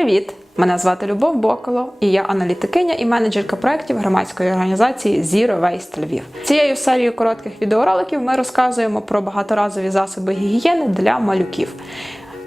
Привіт! Мене звати Любов Боколо, і я аналітикиня і менеджерка проєктів громадської організації Zero Waste Львів. Цією серією коротких відеороликів ми розказуємо про багаторазові засоби гігієни для малюків.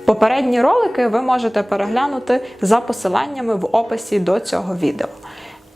Попередні ролики ви можете переглянути за посиланнями в описі до цього відео.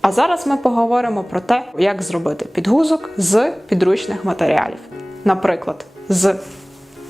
А зараз ми поговоримо про те, як зробити підгузок з підручних матеріалів, наприклад, з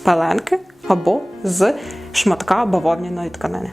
пеленки або з шматка бавовняної тканини.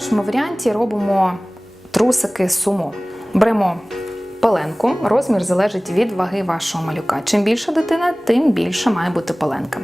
Першому варіанті робимо трусики сумо. Беремо пеленку, розмір залежить від ваги вашого малюка. Чим більша дитина, тим більше має бути пеленка.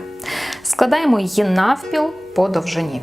Складаємо її навпіл по довжині.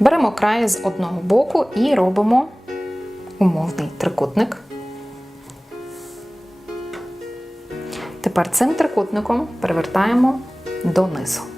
Беремо край з одного боку і робимо умовний трикутник. Тепер цим трикутником перевертаємо донизу.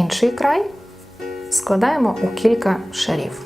Інший край складаємо у кілька шарів.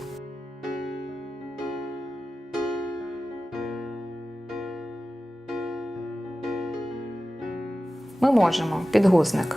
Ми можемо підгузник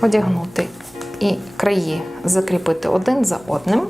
одягнути і краї закріпити один за одним.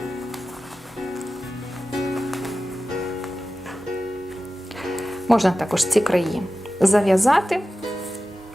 Можна також ці краї зав'язати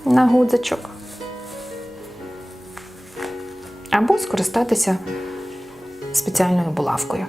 на гудзичок або скористатися спеціальною булавкою.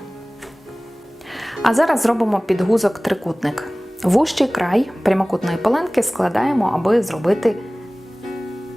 А зараз зробимо підгузок трикутник. Вущий край прямокутної паленки складаємо, аби зробити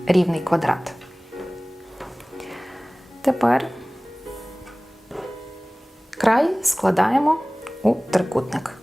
рівний квадрат. Тепер край складаємо у трикутник.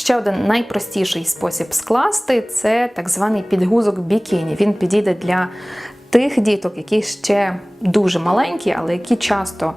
Ще один найпростіший спосіб скласти це так званий підгузок бікіні. Він підійде для тих діток, які ще дуже маленькі, але які часто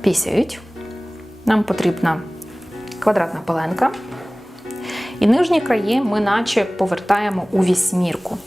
пісяють. Нам потрібна квадратна паленка. І нижні краї ми наче повертаємо у вісьмірку.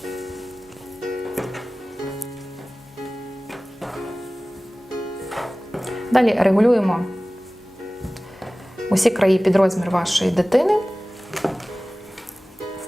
Далі регулюємо усі краї під розмір вашої дитини.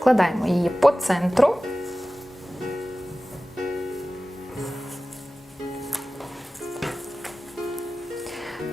Вкладаємо її по центру.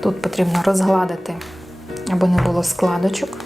Тут потрібно розгладити, аби не було складочок.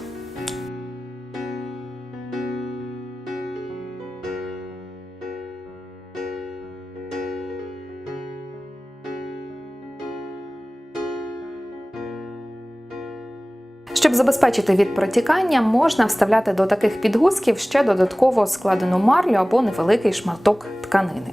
Щоб забезпечити від протікання, можна вставляти до таких підгузків ще додатково складену марлю або невеликий шматок тканини.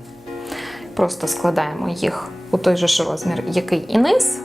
Просто складаємо їх у той же ж розмір, який і низ.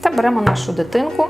Та беремо нашу дитинку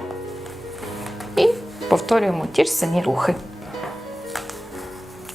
і повторюємо ті ж самі рухи.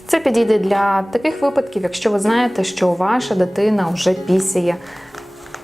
Це підійде для таких випадків, якщо ви знаєте, що ваша дитина вже пісяє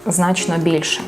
значно більше.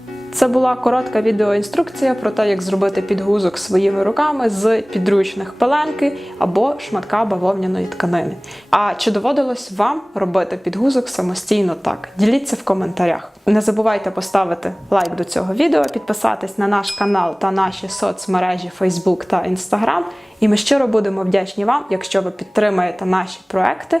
Це була коротка відеоінструкція про те, як зробити підгузок своїми руками з підручних пеленки або шматка бавовняної тканини. А чи доводилось вам робити підгузок самостійно так? Діліться в коментарях. Не забувайте поставити лайк до цього відео, підписатись на наш канал та наші соцмережі Facebook та Instagram. І ми щиро будемо вдячні вам, якщо ви підтримаєте наші проекти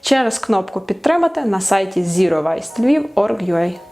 через кнопку Підтримати на сайті zerowastelviv.org.ua.